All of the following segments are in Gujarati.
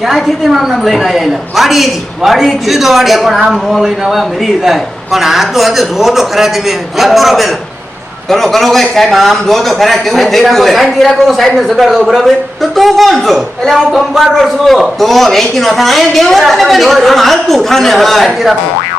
ક્યાંથી તે મારું નામ લઈને આયેલા વાડીએજી વાડીએજી સીધો વાડી. પણ આમ નો લઈને આવે મરી જાય. પણ આ તો આજે જો તો ખરા તમે. ચેક કરો પેલા. કરો કરો કઈ સાહેબ આમ જો તો ખરા કેવું થઈ ગયું હે શાંતિ કરો સાહેબ ને જગાડ દો બરાબર? તો તું કોણ છો? એટલે હું કમ્પાઉન્ડર છું. તો વેકી નો થાય. એ બેવ તને કરી આમ હાલતું થાને હા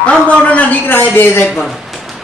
કમ્પાઉન્ડર ના દીકરા એ બે સાહેબ પણ.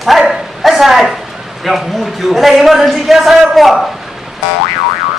સાહેબ એ સાહેબ. ત્યાં હું થયું? એટલે ઇમરજન્સી ક્યાં સાહેબ કો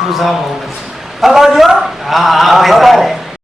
તું જાવ હવે. હા હા ભાઈ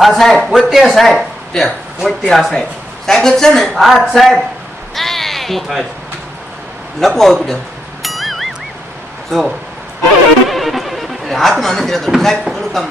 આ સાહેબ પોતે સાહેબ. તે પોતે આ સાહેબ. સાહેબ જ છે ને? આ સાહેબ. શું થાય? લકવો પીડો જો. એટલે હાથમાં નથી રહેતો. સાહેબ થોડું કામ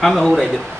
સામે રહી દે.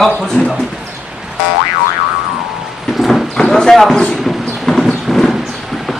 લાવ આ ખુરશી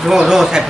જો જો સાહેબ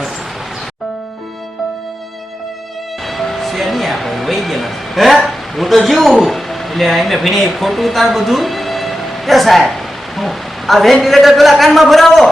ભરાવો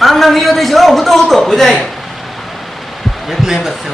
આમ ના ઈયો થઈ છે હો હું તો હું એક છે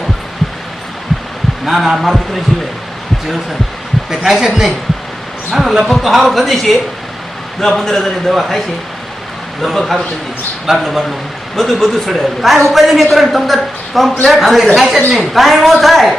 ના ના મારા જીવે જીવ સાહેબ કઈ થાય છે કે નહીં ના ના લગભગ તો સારું થઈ છે. દસ પંદર હજારની દવા થાય છે. લગભગ સારું થઈ જશે બારનો બારનો બધું બધું સડે કાંઈ ઉપાય નહીં કરે તમને કમ્પ્લેટ થઈ થાય છે નહીં. કાંઈ નો થાય.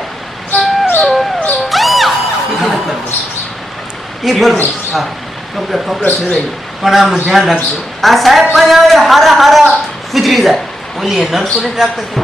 એ ભરવું હા. કમ્પ્લેટ કમ્પ્લેટ થઈ જાય. પણ આમ ધ્યાન રાખજો. આ સાહેબ પણ હવે હારા હારા સુધરી જાય. ઓલી એ નર્સો રાખતા છે?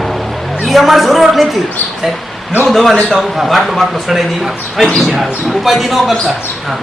ઈ અમારે જરૂર નથી. સાહેબ નવું દવા લેતા હું બાટલો બાટલો સડાઈ દઈ થઈ જશે ઉપાય દી ન કરતા. હા.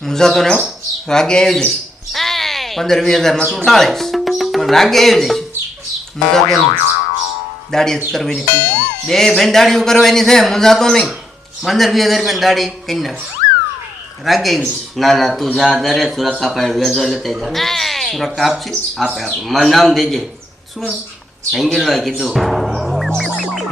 મૂંઝાતો ને હો. રાગે આવી જઈશ. પંદર વીસ હજારમાં તું ચાળીશ પણ રાગે આવી જઈશ. મૂંઝાતો નહીં દાડી જ કરવાની બે બેન દાડીઓ કરવાની છે મૂંઝાતો નહીં. પંદર વીસ હજાર રૂપિયા દાડી કરી નાખ. રાગે આવી ના ના તું જા દરે સુરક્ષા પાસે વેજો લેતા જા. સુરત કાપશે આપે આપે. મારું નામ દેજે. શું? સંગીલભાઈ કીધું.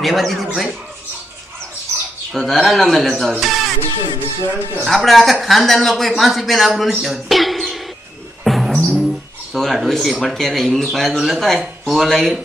રેવા દીધી ભાઈ? તો તારા નામે લેતા હોય. આપણે આખા ખાનદાનમાં કોઈ પાંચ રૂપિયા આબરૂ નથી આવતી તો ઓલા ડોસી પડખે રે એમની પાસે તો લેતા હોય પોવા લાવી.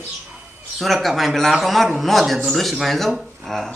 સુરક્ષા પાસે પેલા આટો મારું ન દે તો ડોશી પાસે જાઉં. હા.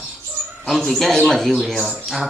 આમ તો ક્યાં એમાં જીવ રહેવા હા.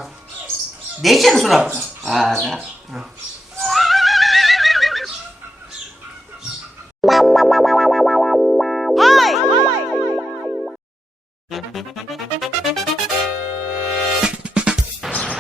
દે છે ને સુરક્ષા? હા. હા.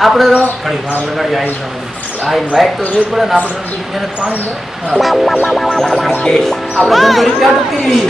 આપણે તો ઘડી વાર લગાડી આવી જવાનું. આ વાઇટ તો જોઈ પડે ને આપણે તો મહેનત પાણી દો આપણે ધંધો રૂપિયા ટૂંકી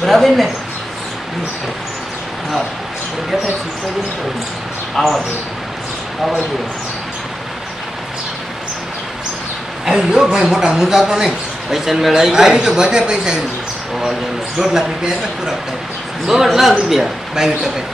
બરાબર ને? હા. તો બેઠા છીએ, કોઈ નહીં આવા દે આવા જોઈએ. આવી ભાઈ મોટા મૂંઝાતો નહીં. પૈસા મેળવી આવી ગયો. બધે પૈસા દોઢ લાખ રૂપિયા પૂરા થાય. દોઢ લાખ રૂપિયા. બાવીસ ટકા.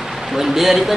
બે રૂપિયા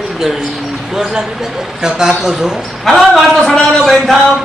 દોઢ લાખ રૂપિયા તો. ટકા તો જો. હાલો વાતો સડાવનો બેન થામ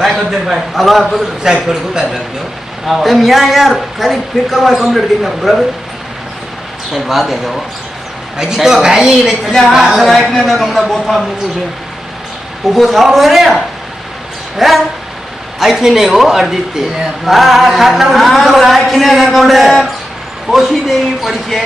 રાખ અધ્યક્ષભાઈ હાલો. સાહેબ થોડું ઉતાર રાખજો તેમ ન્યા યાર ખાલી ફિટ કરવા કમ્પ્લીટ કરી નાખો બરાબર? સાહેબ વાગે હો. હજી તો ગાય નથી એટલે આ રાખ ને હમણાં બોથા મૂકું છે. ઊભો થવાનો હે ને હે? અહીંથી નહીં હો અડધી તે. હા હા રાખીને રાખીને કોશી દેવી પડી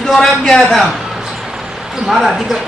છે ગયા હતા? મારા દીકરા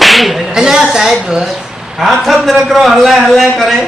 એટલે સાહેબ હાથ જ નકરો હલાય હલાય કરે.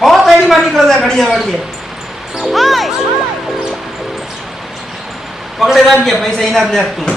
હો તૈડી માં નીકળે છે ઘડિયા વાળીએ. પકડે રાખજે પૈસા એના જ લેખ તું.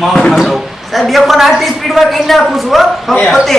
માવો ખાતો સાહેબ બે પણ આટલી સ્પીડમાં કરી નાખું છું હો. એ. પોતે.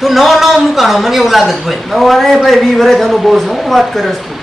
તું નવો નવો મૂકાણો મને એવું લાગે છે ભાઈ. નવો અરે ભાઈ વી વરે અનુભવ છે હું વાત કરે તું.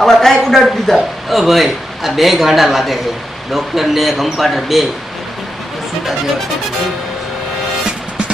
આવા કાંઈક ઉડાડ દીધા. ઓ ભાઈ આ બે ગાંડા લાગે છે. ડોક્ટર ને કમ્પાઉન્ડર બે.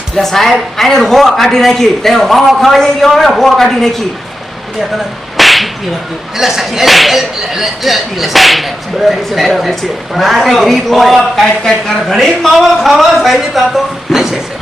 એટલે સાહેબ આને હો કાઢી નાખી. તમે માવા ખાવા જઈ ગયો હવે હો કાઢી નાખી. એટલે તને કઈ કરે. ઘણી માવા ખાવા સાહેબે તા તો. સાહેબ, સાહેબ.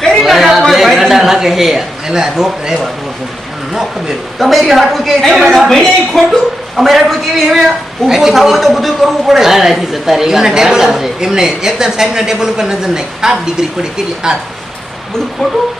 કરી હવે આ નાખે ગાંડા લાગે હે એટલે ડોક્ટર આવ્યા, નો ખબર. તમારી હાટું કે અહીં તમારા- ભણીએ ઈ ખોટું. અમારે હાટું કેવી હવે ઊભો આટલી તો બધું કરવું પડે. આ નથી તો તારી એમના ટેબલ ગાંડા ઉપર- છે એમને એકદમ સાહેબના ટેબલ ઉપર નજર નાખી. આઠ ડિગ્રી પડી કેટલી આઠ બધું ખોટું?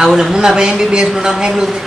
આ ઓલે મુન્નાભાઈ એમબીબીએસનું નામ છે.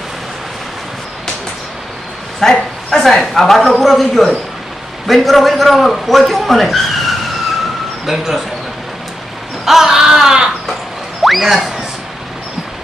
સાહેબ આ સાહેબ આ બાટલો પૂરો થઈ ગયો છે. બંધ કરો બંધ કરો કોઈ કેવું મને? બંધ કરો સાહેબ. એટલે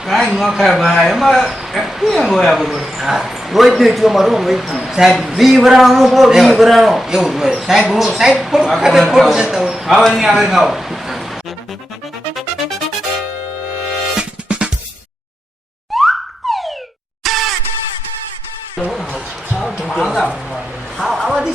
કાંઈ ન ખાય ભાઈ. એમાં એટલું એમ હોય આ બધું. હા, રોજનું થયું મારું રોજ સાહેબ વી વરાણો અનુભવ વી એવું. વરાણો એવું હોય સાહેબ હું સાહેબ ખોટું ખાતે ખોટું જતા હોય આવો નહીં આવે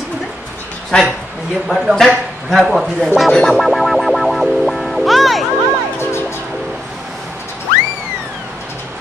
બધે સાહેબ સાહેબ. ઘા થઈ જાય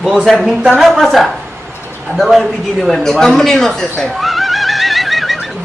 બહુ સાહેબ ઊંઘતા ના પાછા. આ દવાઈ પીધી લેવાય એ કંપનીનો છે સાહેબ.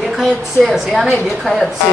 દેખાય જ છે છે નહીં દેખાય જ છે.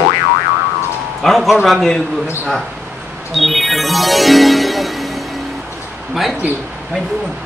ઘણું ખરું લાગે એવું છે. હા. માહિતી દેવું ને.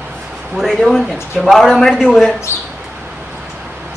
પૂરે જેવું ને કે બાવડે મારી દેવું હે.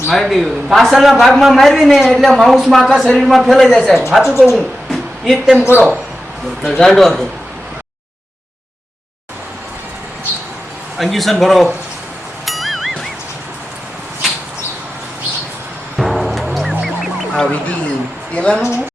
માહિતી પાછળના ભાગમાં મારવી ને એટલે માઉસમાં આખા શરીરમાં ફેલાઈ જાય સાહેબ. સાચું કહું હું. ઈ જ તેમ કરો. ડોક્ટર ગાંડો છે. ઇન્જેક્શન ભરો આ વિધિ પેલાનું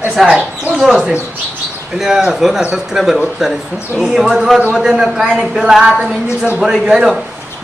એ સાહેબ શું કરો છે એટલે આ સોના સબસ્ક્રાઇબર વધતા રહે શું કરું વધવા વધે ને કાંઈ નહીં પેલા આ તમે ઇન્જેક્શન ભરાઈ ગયો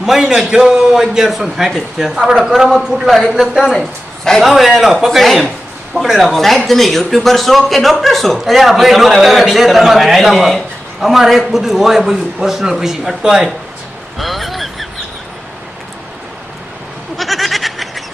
મહિનો થયો અગિયારસો ને સાઠ જ છે આપણા કરમ જ ફૂટલા એટલે જ ત્યાં ને લાવો એ લાવો, પકડી એમ. પકડી રાખો. સાહેબ તમે યુટ્યુબર છો કે ડોક્ટર છો? અરે ભાઈ ડોક્ટર છે કરવાનો. તમારા ભાઈ, ધંધામાં. અમારે એક બધું હોય બધું પર્સનલ પછી. અટવાય.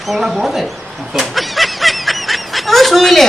કોલના ફોન આ શું લે?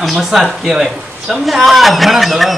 આ મસાજ કહેવાય. તમને આ અભણ દવા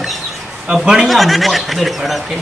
અભણિયા મુવા ખબર પડા કે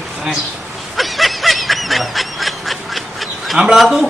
સાંભળા તું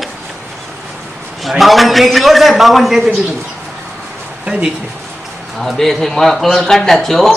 બાવન ટેકી હો સાહેબ બાવન ટેકી કીધું. કઈ દી છે. હા બે થઈ મારા કલર કાઢ નાખ્યો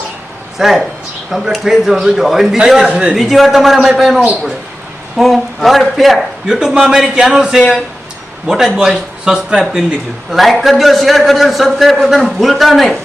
સાહેબ કમ્પ્લીટ થઈ જ જોજો. હવે બીજી વાર. બીજી વાર તમારે અમારી પાસે ન આવવું પડે. હું? પરફેક્ટમાં મારી ચેનલ છે. બોટાજ બોય સબસ્ક્રાઇબ કરી દીધું લાઈક કરજો શેર કરજો સબસ્ક્રાઇબ કરવાનું ભૂલતા નહીં.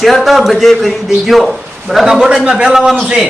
શેર તો બધે કરી દેજો. બરાબર? બોટાજમાં ફેલાવાનું છે.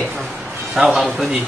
સાવ સારું કરી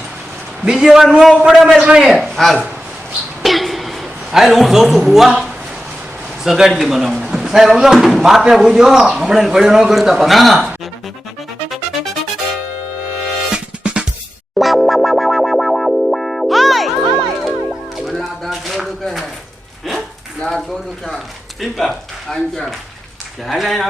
બીજી વાર ન આવવું પડે પાસે. હાલ. હાલ હું જોઉં છું બુવા સગાડી બનાવું સાહેબ સમજો માપે હુજો હમણાં ઘડ્યો ન કરતા ના ના.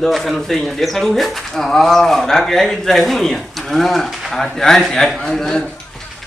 દવાખાનું છે અહીંયા દેખાડવું છે. રાગે આવી જ જાય હું અહીંયા. હા. તે ત્યાં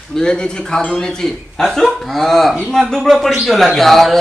બે દીથી ખાધું નથી. હાસુ શું? હા. ઈમાં દુબળો પડી ગયો લાગે. હાલ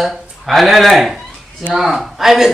હાલ. આય બે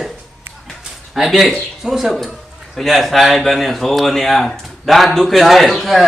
હા બે શું છે ભાઈ? પેલા સાહેબ અને સો ને આ દાંત દુખે છે. દુખે.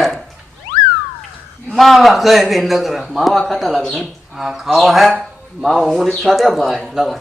માવા કઈ કઈ નકરા. માવા ખાતા લાગે હા ખાઓ હે. માવા હું નથી ખાતા ભાઈ. લાવો.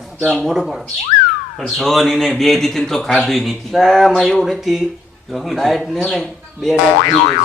મોઢું પડે. પણ સો ની ને બે દીથી તો ખાધું નથી. એમાં એવું નથી. તો ડાયટ ને ને બે ડાયટ હડી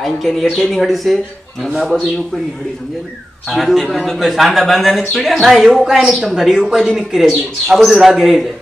આઈન કે એઠે ની હડી છે. આ બધું ઉપરની હડી સમજે ને? હા તે બીજું બીજું કોઈ સાંડા બાંધા નથી પડ્યા? ના એવું કાંઈ નહીં તમ તારી ઉપાધિ નહીં કર્યા છે. આ બધું રાગે આવી જાય.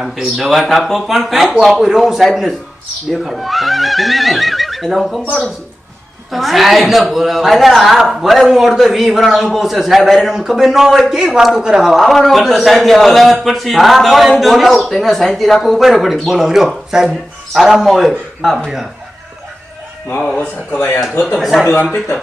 આમ તે દવા આપો પણ કઈ? આપું આપું રહું સાહેબ ને દેખાડું. એટલે હું કંપાડું છું. સાહેબ ને બોલાવો. અરે આ ભાઈ હું અડધો વી વરણ અનુભવ છે સાહેબ મને ખબર ન હોય કેવી વાતો કરે હા આવા ન પણ તો સાહેબને બોલાવવા જ પડશે, હા. બોલાવું. તમે શાંતિ રાખો ઊભા રહો બોલાવો રહ્યો. સાહેબ આરામમાં હોય. હા ભાઈ હા. માવા ઓછા ખવાય જો તો મોઢું આમ કંઈક તો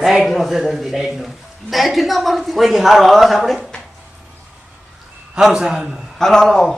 ડાયટ નો છે દર્દી ડાયટ નો. ડાયટ ના મળતી. કોઈ દી હારો આવે આપણે? હારું સાહેબ હાલો હાલો આવો.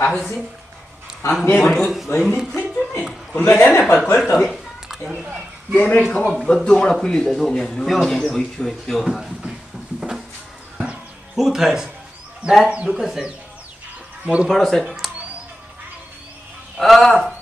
આવે છે આમ બે મોઢું બંધ થઈ ગયું ને? ખુલ્લા છે ને પણ ખોલતો? બે બે મિનિટ ખબર બધું હમણાં ખુલી જાય. જો હા. શું થાય છે? દાંત દુખે સાહેબ મોઢું ફાડો સાહેબ. આ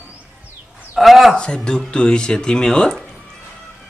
સાહેબ દુખતું હોય છે ધીમે હો.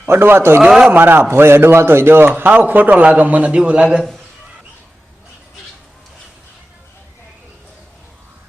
અડવાતો જો મારા ભોય અડવાતો જો હાવ ખોટો લાગે મને દેવું લાગે.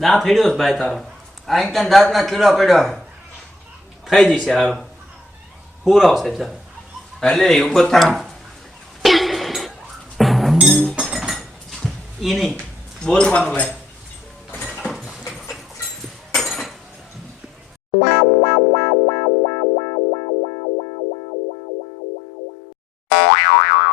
દાંત ફેડ્યો છે ભાઈ તારો. આઈ ત્યાં દાંતમાં કીડો પડ્યો છે. થઈ જશે હાલ. હું આવશે ચાલ. હલે અલે ઊભો થા ઈ નહીં બોલવાનું ભાઈ મોટું ભાઈ ભાઈ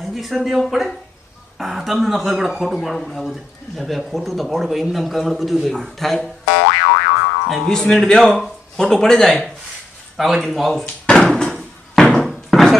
ઇન્જેક્શન દેવું પડે? હા તમને ન ખબર પડે ખોટું પાડવું પડે આવું હવે ખોટું તો પડે ભાઈ એમને કામ બધું થાય. વીસ મિનિટ બેહો ખોટું પડે જાય. આવા આવું છું.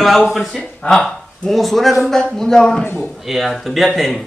આવવું પડશે? હા. હું સોને ને તમતા મુંજાવાનું નહીં બહુ એ આ તો બેઠે ને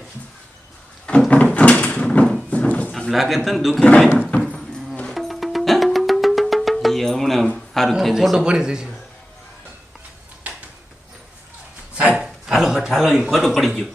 આમ લાગે તને દુખે હે? એ હમણાં સારું થઈ જશે. ખોટું પડી જશે સાહેબ હાલો હટ હાલો ઈ ખોટું પડી ગયો.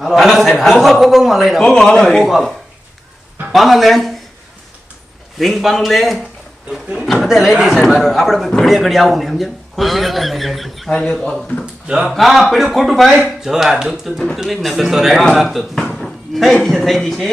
હાલો હાલો સાહેબ, હાલો. કોકો કોકોમાં લઈને કોકો હાલો. કોકો હાલો. પાના લે. રિંગ પાનું લે. બધે લઈ લઈ સાહેબ આપણે ઘડીએ ઘડી આવું ને સમજે ખુશી લેતા નહીં. હા લ્યો તો હાલો. જો. કા પડ્યું ખોટું ભાઈ? જો આ દુખતું દુખતું નહીં ને તો રાઈડ લાગતો થઈ જશે થઈ જશે.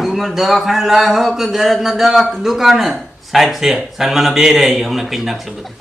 તું મને દવાખાને લાવ્યો હો કે ગેરેજના દવા દુકાને? સાહેબ છે સન્માનો બે રહી અમને કઈ નાખશે બધું.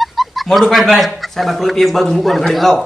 મોટું ભાઈ ભાઈ. સાહેબ આ ટોપી એક બાજુ મૂકો ને ઘડી લાવો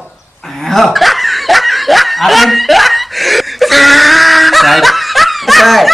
આપણે સાહેબ સાહેબ.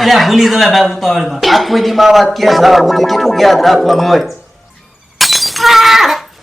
અલ્યા ભૂલી ગયો ભાઈ ઉતાવળમાં આખો દી માં વાત કે સાવ બધું કેટલું યાદ રાખવાનું હોય.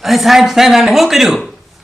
અરે સાહેબ સાહેબ આને શું કર્યું?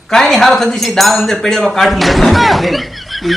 કાંઈ નહીં હારો થતી છે દાળ અંદર પડેલો કાઢી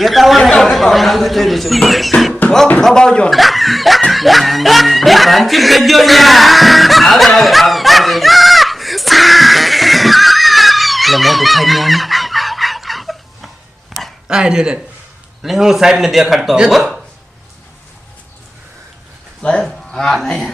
લેતો હોય ને એટલે બધું થઈ જશે. હો ખબાવજો. ભાંચી કરજો આવે આવે આવે આવે. એટલે ને. આ રે રે. લે હું સાહેબ ને દેખાડતો હો. સાહેબ હા નહીં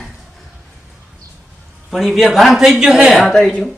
પણ એ બે ભાન થઈ ગયો હે. હા થઈ ગયો.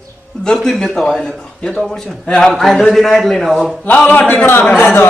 દર્દી લેતા હોય લેતા. એ તો પડશે હે હાલ આ દર્દી ના જ લઈને આવો. લાવ લાવ ટીકડા આપણે દો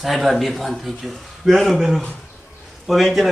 સાહેબ આ બે ભાન થઈ ગયો. બેનો બેનો. પગે કે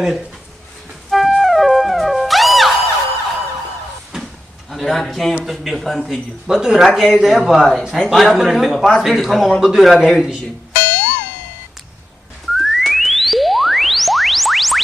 પછી બે ફાન થઈ ગયું. બધું રાગે આવી જાય ભાઈ. પાંચ મિનિટ મિનિટ પાંચ મિનિટ ખમણ બધું રાગે આવી જશે.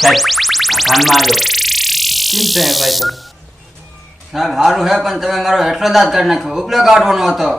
સાહેબ આ આવ્યો. કેમ છે ભાઈ તો સાહેબ સારું હે પણ તમે મારો એટલો દાંત કાઢી નાખ્યો. ઉપલો કાઢવાનો હતો.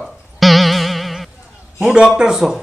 હું ડોક્ટર છું.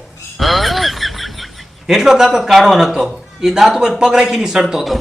એટલો દાંત જ કાઢવાનો હતો એ દાંત ઉપર પગ રાખીને સડતો હતો.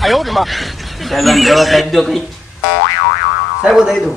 સાહેબ આમ દવા કાઢી દો કઈ સાહેબ દઈ દઉં.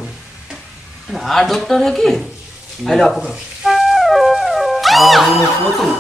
આ ડોક્ટર હે કે? હાલો આ પકડો. આ એનું પોતું.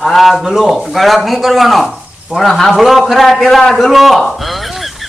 આ ગલો. ગળા શું કરવાનો? પણ હાંભળો ખરા પેલા ગલો.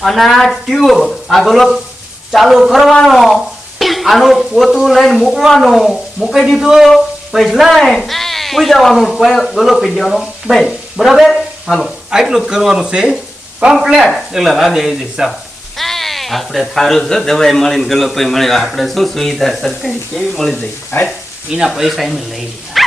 અને આ ટ્યુબ આ ગલો ચાલુ કરવાનો. આનું પોતું લઈને મૂકવાનું. મૂકી દીધું. પછી લઈને ઉઈ જવાનું. ગલો પી દેવાનો બે બરાબર? હાલો. આટલું જ કરવાનું છે. કમ્પ્લેટ એટલે રાજા એ જઈશ સાહેબ આપણે થારું છે દવાઈ મળીને ગલો કોઈ મળે આપણે શું સુવિધા સરકારી કેવી મળી જાય? હાય એના પૈસા એને લઈ લીધા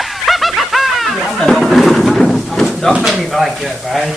ડોક્ટરની કળા કહેવાય ભાઈ.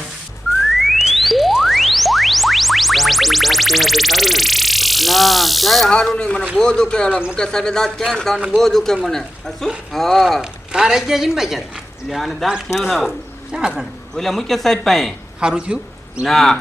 ના ક્યાંય સારું નહીં મને બહુ દુખે એટલે મુકેશ સાહેબ દાંત ને કારણે બહુ દુખે મને. શું? હા. તારે રહી ગયા છે ને ભાઈ ચાલ એટલે આને દાંત ખેવડાવો ક્યાં કણે ઓલા મુકેશ સાહેબ પાસે. સારું થયું? ના.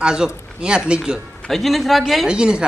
આ જો અહીંયા જ લઈ ગયો. હજી નથી રાગી આવી હજી નથી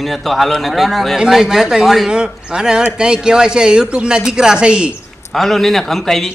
એને તો હાલો ને. અને કઈ કહેવાય છે યુટ્યુબ ના દીકરા છે ઈ. હાલો ને એને ખમકાવી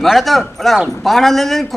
મારે તો ઓલા પાણા લઈ લઈને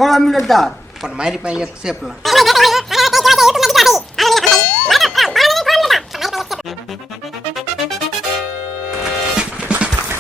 પણ મારી પાસે એક છે પ્લાન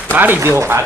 કાઢી દેવો હાલ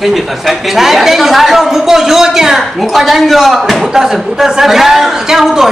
કઈ જતા સાહેબ કઈ સાહેબ કઈ સાહેબ મૂકો જો ત્યાં. મૂકો જાણજો ઉતારશે ઉતારશે ક્યાં ક્યાં હું તો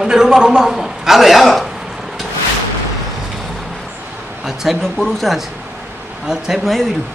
અંદર રૂમમાં રૂમમાં રૂમમાં હાલો હાલો આ સાહેબનું પૂરું છે આજ. આ સાહેબનું આવી રહ્યું.